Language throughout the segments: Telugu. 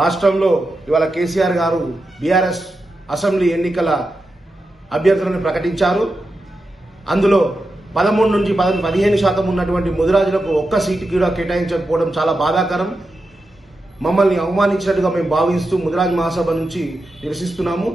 రాష్ట్రంలో ఇవాళ కేసీఆర్ గారు బీఆర్ఎస్ అసెంబ్లీ ఎన్నికల అభ్యర్థులను ప్రకటించారు. అందులో పదమూడు నుంచి పద పదిహేను శాతం ఉన్నటువంటి ముదిరాజులకు ఒక్క సీటు కూడా కేటాయించకపోవడం చాలా బాధాకరం. మమ్మల్ని అవమానించినట్టుగా మేము భావిస్తూ ముదిరాజ్ మహాసభ నుంచి నిరసిస్తున్నాము.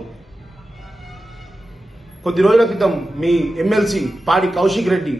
కొద్ది రోజుల క్రితం మీ ఎమ్మెల్సీ పాడి కౌశిక్ రెడ్డి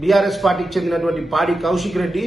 బీఆర్ఎస్ పార్టీకి చెందినటువంటి పాడి కౌశిక్ రెడ్డి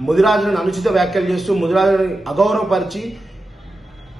ముదిరాజులను అనుచిత వ్యాఖ్యలు చేస్తూ ముదిరాజులను అగౌరవపరిచి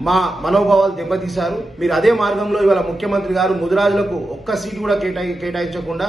మా మనోభావాలు దెబ్బతీశారు. మీరు అదే మార్గంలో ఇవాళ ముఖ్యమంత్రి గారు ముదిరాజులకు ఒక్క సీటు కూడా కేటాయి కేటాయించకుండా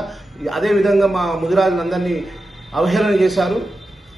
అదే విధంగా మా ముదిరాజులందరినీ అవహేళన చేశారు.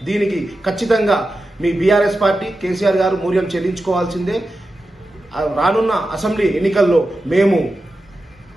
దీనికి ఖచ్చితంగా మీ బీఆర్ఎస్ పార్టీ కేసీఆర్ గారు మూల్యం చెల్లించుకోవాల్సిందే. రానున్న అసెంబ్లీ ఎన్నికల్లో మేము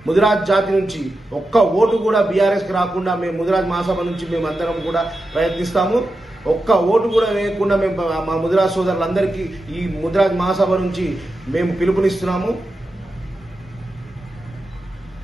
ముదిరాజ్ జాతి నుంచి ఒక్క ఓటు కూడా బీఆర్ఎస్కి రాకుండా మేము ముదిరాజ్ మహాసభ నుంచి మేము అందరం కూడా ప్రయత్నిస్తాము. ఒక్క ఓటు కూడా వేయకుండా మేము మా ముదిరాజ్ సోదరులందరికీ ఈ ముదిరాజ్ మహాసభ నుంచి మేము పిలుపునిస్తున్నాము.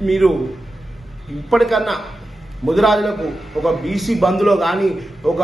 మీరు ఇప్పటికన్నా ముదిరాజులకు ఒక బీసీ బంద్లో కానీ ఒక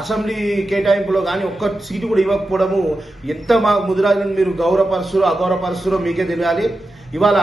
అసెంబ్లీ కేటాయింపులో కానీ ఒక్క సీటు కూడా ఇవ్వకపోవడము ఎంత మా ముదిరాజులను మీరు గౌరవపరుస్తురో అగౌరవపరుస్తురో మీకే తెలియాలి. ఇవాళ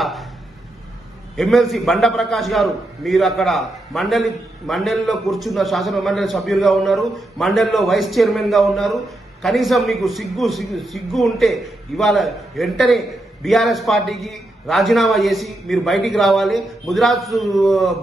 ఎమ్మెల్సీ బండ ప్రకాష్ గారు మీరు అక్కడ మండలి మండలిలో కూర్చున్న శాసన మండలి సభ్యులుగా ఉన్నారు మండలిలో వైస్ చైర్మన్గా ఉన్నారు. కనీసం మీకు సిగ్గు సిగ్గు సిగ్గు ఉంటే ఇవాళ వెంటనే బీఆర్ఎస్ పార్టీకి రాజీనామా చేసి మీరు బయటికి రావాలి. ముదిరాజ్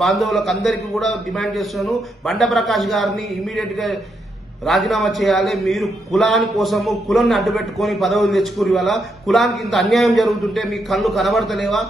బాంధవులకు అందరికీ కూడా డిమాండ్ చేస్తున్నాను. బండ ప్రకాష్ గారిని ఇమీడియట్గా రాజీనామా చేయాలి మీరు కులాని కోసము కులాన్ని అడ్డుపెట్టుకొని పదవులు తెచ్చుకుని వల్ల కులానికి ఇంత అన్యాయం జరుగుతుంటే మీ కళ్ళు కనబడతలేవా?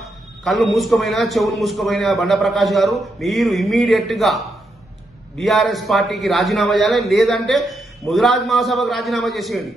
కళ్ళు మూసుకోమైనా చెవులు మూసుకోమైనా బండప్రకాష్ గారు మీరు ఇమ్మీడియట్గా బీఆర్ఎస్ పార్టీకి రాజీనామా చేయాలి లేదంటే ముదిరాజ్ మహాసభకు రాజీనామా చేసేయండి.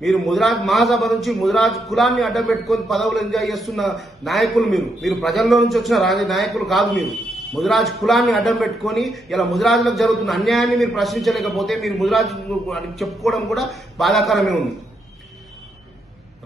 మీరు ముదిరాజ్ మహాసభ నుంచి ముదిరాజ్ కులాన్ని అడ్డం పెట్టుకొని పదవులు ఎంజాయ్ చేస్తున్న నాయకులు మీరు. మీరు ప్రజల్లో నుంచి వచ్చిన రాజ నాయకులు కాదు మీరు. ముదిరాజ్ కులాన్ని అడ్డం పెట్టుకొని ఇలా ముదిరాజులకు జరుగుతున్న అన్యాయాన్ని మీరు ప్రశ్నించలేకపోతే మీరు ముదిరాజు అని చెప్పుకోవడం కూడా బాధాకరమే ఉంది.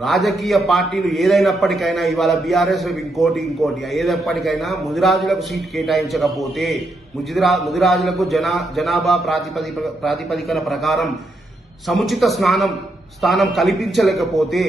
రాజకీయ పార్టీలు ఏదైనప్పటికైనా ఇవాళ బీఆర్ఎస్ ఇంకోటి ఇంకోటి. ఏదప్పటికైనా ముదిరాజులకు సీట్ కేటాయించకపోతే ముదిరా ముదిరాజులకు జనా జనాభా ప్రాతిపది ప్రాతిపదికన ప్రకారం సముచిత స్నానం స్థానం కల్పించలేకపోతే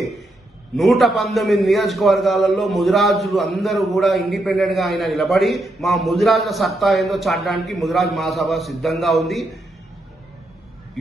నూట పంతొమ్మిది నియోజకవర్గాలలో ముదిరాజులు అందరూ కూడా ఇండిపెండెంట్గా ఆయన నిలబడి మా ముదిరాజుల సత్తా ఏందో చాటడానికి ముదిరాజ్ మహాసభ సిద్ధంగా ఉంది.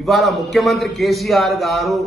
ఇవాళ ముఖ్యమంత్రి కేసీఆర్ గారు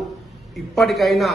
ఇప్పటికైనా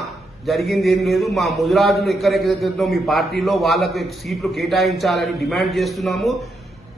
జరిగింది ఏం లేదు. మా ముదిరాజులు ఎక్కడెక్కడో మీ పార్టీలో వాళ్ళకు సీట్లు కేటాయించాలని డిమాండ్ చేస్తున్నాము.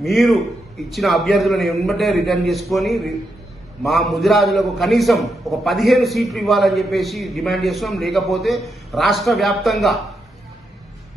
మీరు ఇచ్చిన అభ్యర్థులను వెంబటే రిటర్న్ చేసుకొని మా ముదిరాజులకు కనీసం ఒక పదిహేను సీట్లు ఇవ్వాలని చెప్పేసి డిమాండ్ చేస్తున్నాం. లేకపోతే రాష్ట్ర వ్యాప్తంగా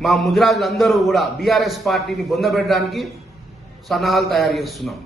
మా ముదిరాజులందరూ కూడా బీఆర్ఎస్ పార్టీని బొందబెట్టడానికి సన్నాహాలు తయారు చేస్తున్నాం.